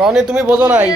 রনি তুমি বোঝো নাই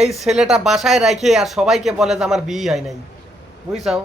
এই ছেলেটা বাসায় রাখে আর সবাইকে বলে যে আমার বিয়ে হয় নাই। বুঝছাও?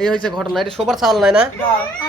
এই হয়েছে ঘটনা এটা সবার চাল নাই না?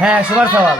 হ্যাঁ সুপার সওয়াল।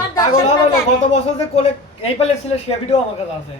গত বছর যে কোলে এই পালে ছিল সে ভিডিও আমার কাছে আছে।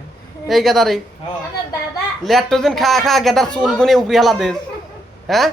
এই গেদারি। হ্যাঁ। আমার বাবা ল্যাট্টোজেন খা খা গেদার চুল গুনে উপরি হালা দে। হ্যাঁ?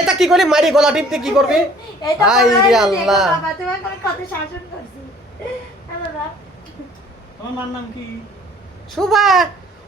এটা কি করলি? মারি গলা টিপতে কি করবি? আল্লাহ। দেখো বাবা তোমাকে আমি কত শাসন করছি হ্যাঁ বাবা তোমার মার নাম কি? সুবা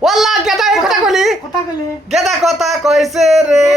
ওয়াল্লাহ গেদা কথা কইলি কথা কইলে গেদা কথা কইছে রে।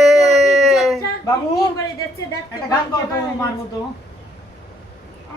বাবু, কি করে দিচ্ছে দেখ তো একটা গান কর তো মার মতো।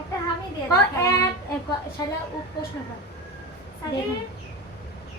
একটা হামি দিয়ে দাও এক এক শালা প্রশ্ন কর।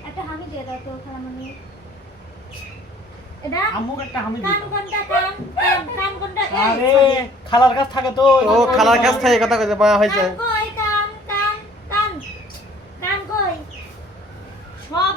একটা হামি দিয়ে দাও তো ওখানে মানে। এটা? আম্মুক একটা হামি কান দিত কোনটা কান কান কান কোনটা? এই, আরে sorry। খালার কাছ থাকে তো খালার কাছ থেকে কথা কইছে মা হইছে।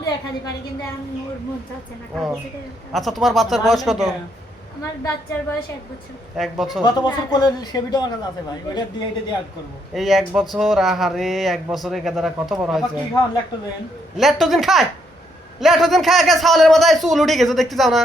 দেখাতে পারি কিন্তু ওর মন চাচ্ছে না কান ও। সেটাই দরকার। আচ্ছা তোমার বাচ্চার বয়স কত? আমার বাচ্চার বয়স এক বছর। এক বছর। গত বছর কোলে সে ভিডিও আমার কাছে আছে ভাই ওইটা দিয়ে এটা দিয়ে অ্যাড করব। এই এক বছর আহারে এক বছরে গেদারা কত বড় হয়েছে? কি খাওয়ান? ল্যাকটোজেন? ল্যাট্টোজেন খায়! খায় ছাওয়ালের মাথায় চুল উঠে গেছে দেখতে চাও না?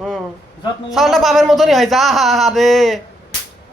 হুম। বাবার মতনই হয় যা হা হা রে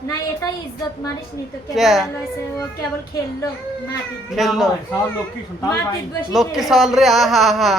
না এটা ইজ্জত মারিস নি তো কেবল হইছে ও কেবল খেললো মাটি। লক্ষ্মী রে হা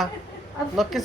লক্ষ্মী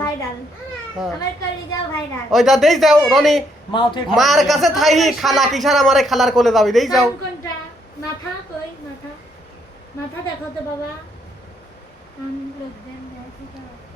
ভাইরাল। হ্যাঁ। ওই দেই যাও রনি। মার কাছে থাই খালা কিসারা মারে খালার কোলে যাবি দেই যাও। কোনটা? মাথা কই মাথা? মাথা দেখো তো বাবা।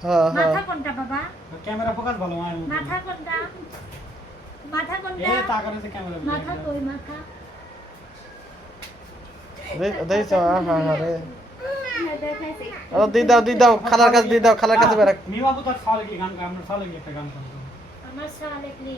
হ্যাঁ হ্যাঁ। মাথা কোনটা বাবা? ক্যামেরা ফোকাস ভালো মায়ের মতো মাথা কোনটা? এ ক্যামেরা কই রে হ্যাঁ, আরে দি দাও দি দাও খালার কাছে দি দাও খালার কাছে বেরাক মি বাবু তার শালে কি গান আমরা শালে কি একটা গান করতো আমার শালেকলি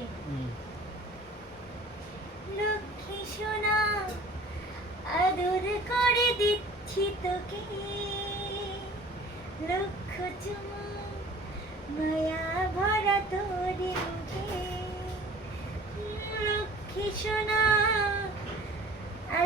লক্ষ্মী সোনা আদর করে দিচ্ছি তোকে। লক্ষ চুমু মায়া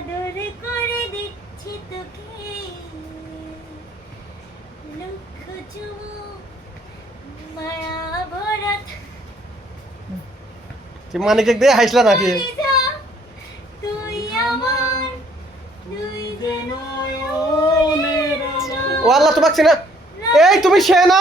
আদর করে দিচ্ছি তোকে। লক্ষ চুমু মায়া ভরা তুই মানিকে দিয়ে হাসলা নাকি? তুই আমার দুই যেন ও আল্লাহ তোমাকে চিনা? এই তুমি সে না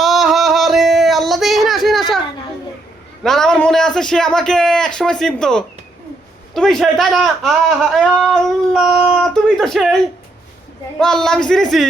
আহা হা রে আল্লাহ দেই না আসি। না না আমার মনে আছে সে আমাকে একসময় চিনতো। তুমি সেই তাই না? আহা আল্লাহ তুমি তো সেই। আল্লাহ আমি চিনেছি।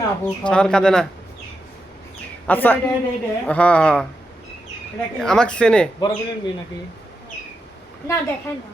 না আপু সার কাঁদে না। আচ্ছা। হ্যাঁ হ্যাঁ আমাকে চেনে। বড় বোনের মেয়ে নাকি? না দেখাই না।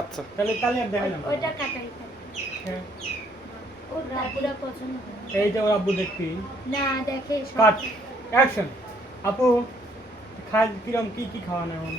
আচ্ছা। তাহলে তাহলে আর দেখালাম ওইটা কাটাই। হ্যাঁ। ওর পুরা পছন্দ এই যে ওর আব্বু দেখবি। না দেখে কাট। অ্যাকশন। আপু খায় কিরম কি কি খাওয়ান এখন?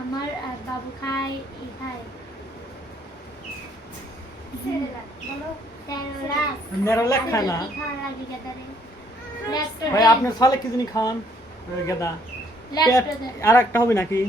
আমার বাবু খায় ই খায়। ভাই আপনার সালে কি জানি খাওয়ান? গেদা। আর একটা হবে নাকি?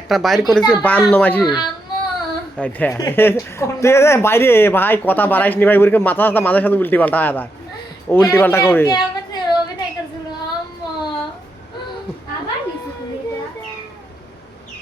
একটা বাইর করেছে বান্ন মাঝি। আম্মু। তুই বাইরে ভাই কথা বাড়াইস নি ভাই ওরকে মাথা সাথে মাথার সাথে উল্টি পাল্টা উল্টি পাল্টা কবে।